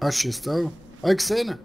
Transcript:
Acho que estão. Olha que cena!